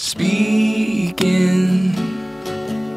Speaking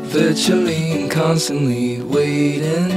virtually and constantly waiting.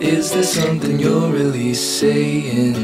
Is there something you're really saying?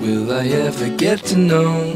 Will I ever get to know?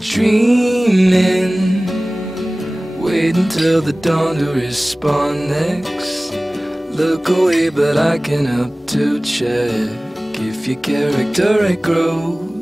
Dreaming, wait until the dawn to respond next. Look away, but I can help to check if your character it grows.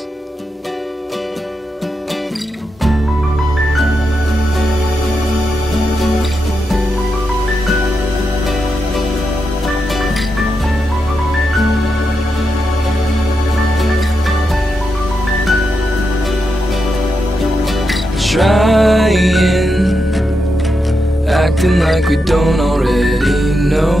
Acting like we don't already know.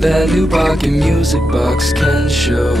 That new pocket music box can show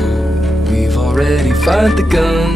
we've already fired the gun.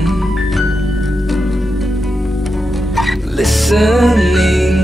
Listening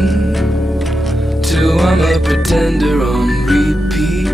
to I'm a pretender on repeat.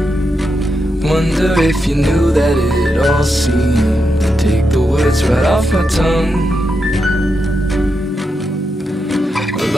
Wonder if you knew that it all seemed to take the words right off my tongue.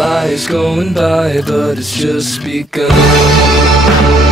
Lies going by, but it's just begun.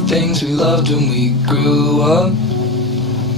The things we loved when we grew up.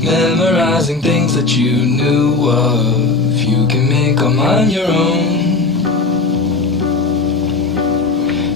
Memorizing things that you knew of. You can make them on your own.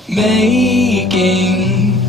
Making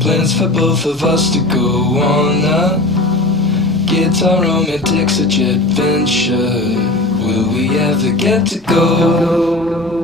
plans for both of us to go on a guitar romantic search adventure. Will we ever get to go?